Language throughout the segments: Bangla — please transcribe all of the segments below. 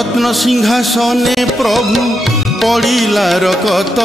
রত্ন সিংহাসনে প্রভু পড়িলা রকত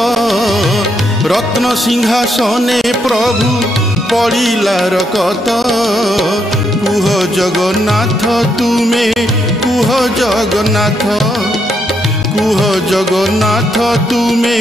রত্ন সিংহাসনে প্রভু পড়িলা রকত কুহ জগন্নাথ তুমি কুহ জগন্নাথ কুহ জগন্নাথ তুমি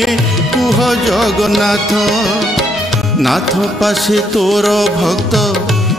কুহ জগন্নাথ নাথ পাশে তোর ভক্ত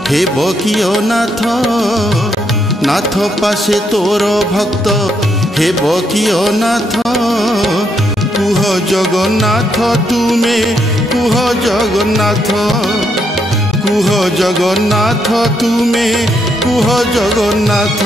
হে বকিও নাথ নাথ পাশে তোর ভক্ত হেব কিয় নাথ কুহ জগন্নাথ তুমি কুহ জগন্নাথ কুহ জগন্নাথ তুমি কুহ জগন্নাথ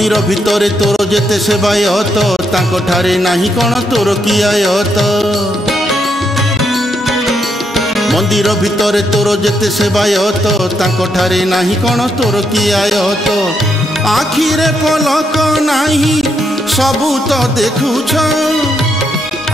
ମନ୍ଦିର ଭିତରେ ତୋର ଯେତେ ସେବାୟତ ତାଙ୍କଠାରେ ନାହିଁ କ'ଣ ତୋର କିଆୟତ ମନ୍ଦିର ଭିତରେ ତୋର ଯେତେ ସେବାୟତ ତାଙ୍କଠାରେ ନାହିଁ କ'ଣ ତୋର କିଆୟତ ଆଖିରେ ପଲକ ନାହିଁ ସବୁ ତ ଦେଖୁଛ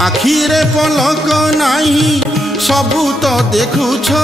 ଆଖିରେ ପଲକ ନାହିଁ ସବୁ ତ ଦେଖୁଛ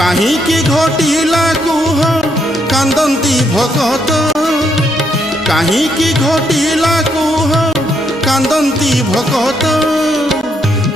କାହିଁକି ଘଟିଲା କୁହ କାନ୍ଦନ୍ତି ଭକତ କାହିଁକି ଘଟିଲା କୁହ କାନ୍ଦନ୍ତି ଭକତ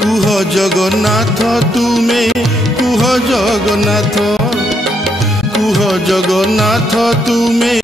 କୁହ ଜଗନ୍ନାଥ ତୁମେ କୁହ ଜଗନ୍ନାଥ କୁହ ଜଗନ୍ନାଥ ତୁମେ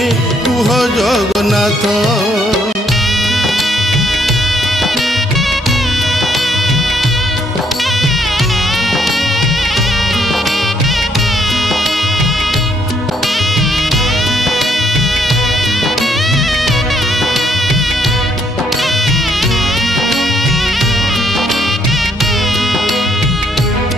କୁହ ଜଗନ୍ନାଥ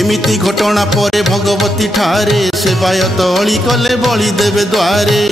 এমিতি ঘটনা পরে ভগবতী ঠারে সে বায়ত অলি কলে বলি দেবে দ্বারে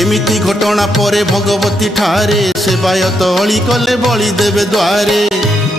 এমিতি ঘটনা পরে ভগবতী ঠারে সে বায়ত অলি কলে বলি দেবে দ্বারে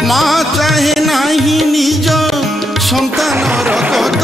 মা চাহে নাহি নিজ সন্তান রকত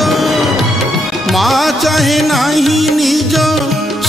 মা চাহে নাহি নিজ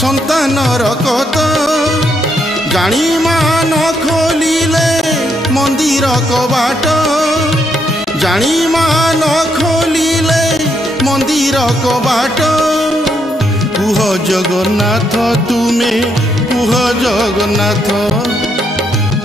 সন্তান রকত জানি মা ମନ୍ଦିର କବାଟ ଜାଣି ମାନ ଖୋଲିଲେ ମନ୍ଦିର କବାଟ କୁହ ଜଗନ୍ନାଥ ତୁମେ କୁହ ଜଗନ୍ନାଥ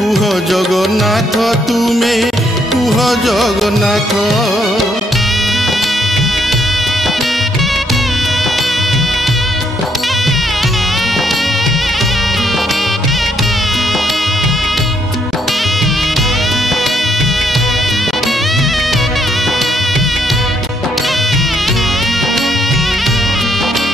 କୁହ ଜଗନ୍ନାଥ ତୁମେ କୁହ ଜଗନ୍ନାଥ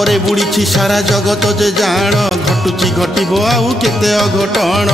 ପାପରେ ବୁଡ଼ିଛି ସାରା ଜଗତ ଯେ ଜାଣ ଘଟୁଛି ଘଟିବ ଆଉ କେତେ ଅଘଟଣ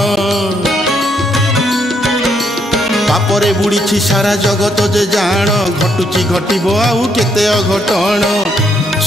ପାପରେ ବୁଡ଼ିଛି ସାରା ଜଗତ ଯେ ଜାଣ ଘଟୁଛି ଘଟିବ ଆଉ କେତେ ଅଘଟଣ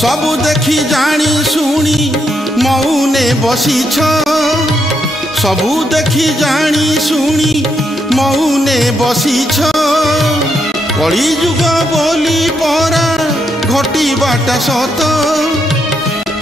ସବୁ ଦେଖି ଜାଣି ଶୁଣି ମଉନେ ବସିଛ ସବୁ ଦେଖି ଜାଣି ଶୁଣି ମଉନେ ବସିଛ କଳିଯୁଗ ବୋଲି ପରା ଘଟିବାଟା ସତ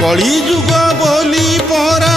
जुग परा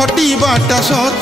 घटी बाटा सत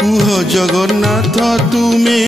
कुह जगन्नाथ तुमे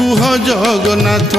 कुह जगन्नाथ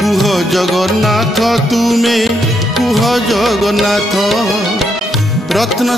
कुह जगन्नाथ तुमे कुह जगन्नाथ रत्न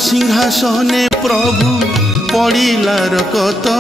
प्रभु रत्नसिंहास नभु रत्न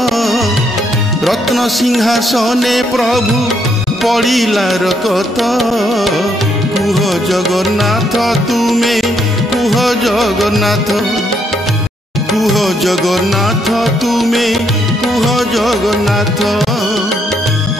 रत्नसिंहासन प्रभु पढ कुह जगन्नाथ तुमे कह जगन्नाथ कह जगन्नाथ तुमे कह जगन्नाथ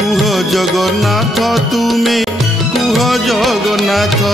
कह जगन्नाथ तुमे कह जगन्नाथ